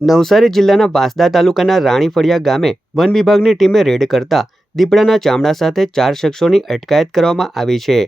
નવસારી જિલ્લાના વાંસદા તાલુકાના રાણીફળિયા ગામે વન વિભાગની ટીમે રેડ કરતા દીપડાના ચામડા સાથે ચાર શખ્સોની અટકાયત કરવામાં આવી છે.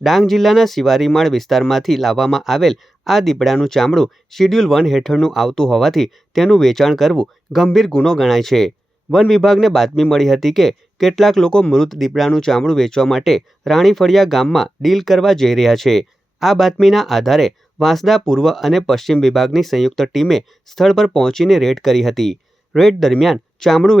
ડાંગ જિલ્લાના શિવારીમાળ વિસ્તારમાંથી લાવવામાં આવેલ આ દીપડાનું ચામડું શિડ્યુલ વન હેઠળનું આવતું હોવાથી તેનું વેચાણ કરવું ગંભીર ગુનો ગણાય છે. વન વિભાગને બાતમી મળી હતી કે કેટલાક લોકો મૃત દીપડાનું ચામડું વેચવા માટે રાણીફળિયા ગામમાં ડીલ કરવા જઈ રહ્યા છે. આ બાતમીના આધારે વાંસદા પૂર્વ અને પશ્ચિમ વિભાગની સંયુક્ત ટીમે સ્થળ પર પહોંચીને રેડ કરી હતી. રેડ દરમિયાન ચામડું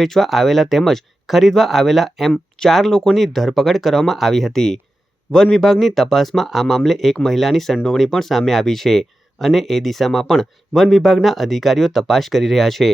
વેચવા આવેલા તેમજ ખરીદવા આવેલા એમ ચાર લોકોની ધરપકડ કરવામાં આવી હતી. વન વિભાગની તપાસમાં આ મામલે એક મહિલાની સંડોવણી પણ સામે આવી છે અને એ દિશામાં પણ વન વિભાગના અધિકારીઓ તપાસ કરી રહ્યા છે.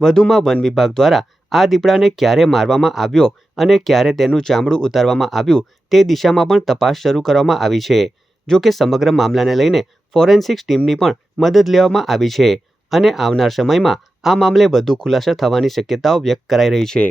વધુમાં વન વિભાગ દ્વારા આ દીપડાને ક્યારે મારવામાં આવ્યો અને ક્યારે તેનું ચામડું ઉતારવામાં આવ્યું તે દિશામાં પણ તપાસ શરૂ કરવામાં આવી છે. જો કે સમગ્ર મામલાને લઈને ફોરેન્સિક્સ ટીમની પણ મદદ લેવામાં આવી છે અને આવનાર સમયમાં આ મામલે વધુ ખુલાસા થવાની શક્યતાઓ વ્યક્ત કરાઈ રહી છે.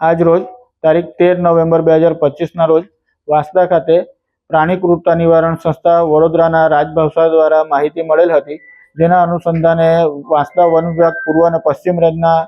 આજ રોજ તારીખ તેર નવેમ્બર બે હજાર પચીસના રોજ વાંસદા ખાતે પ્રાણી ક્રૂરતા નિવારણ સંસ્થા વડોદરાના રાજભાષા દ્વારા માહિતી મળેલ હતી, જેના અનુસંધાને વાંસદા વન વિભાગ પૂર્વ અને પશ્ચિમ રેન્જના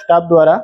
સ્ટાફ દ્વારા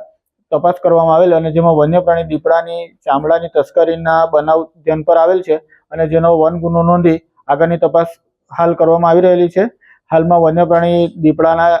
તપાસ કરવામાં આવેલ અને જેમાં વન્ય પ્રાણી દીપડાની, ચામડાની તસ્કરીના બનાવ ધ્યાન પર આવેલ છે અને જેનો વન ગુનો નોંધી આગળની તપાસ હાલ કરવામાં આવી રહેલી છે. હાલમાં વન્ય પ્રાણી દીપડાના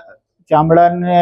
ચામડાને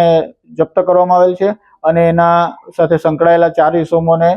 જપ્ત કરવામાં આવેલ છે અને એના સાથે સંકળાયેલા ચાર ઇસમોને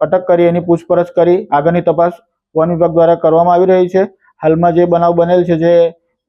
અટક કરી એની પૂછપરછ કરી આગળની તપાસ વન વિભાગ દ્વારા કરવામાં આવી રહી છે. હાલમાં જે બનાવ બનેલ છે જે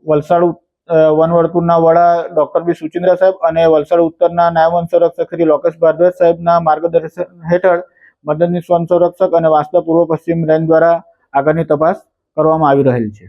વલસાડ વન વર્તુળના વડા ડોક્ટર બી સુચિન્દ્ર સાહેબ અને વલસાડ ઉત્તરના નાયબ વન સંરક્ષક શ્રી લોકેશ ભારદ્વાજ સાહેબના માર્ગદર્શન હેઠળ મદદનીશ વન સંરક્ષક અને વાસ્તવ પૂર્વ પશ્ચિમ રેન્જ દ્વારા આગળની તપાસ કરવામાં આવી રહેલ છે.